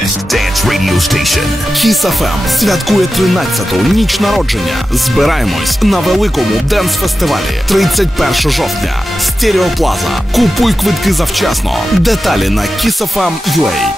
best dance radio station. Kiss FM святкує 13-ту ніч народження. Збираємось на великому денс-фестивалі 31 жовтня. Стереоплаза. Купуй квитки завчасно. Деталі на kissfm.ua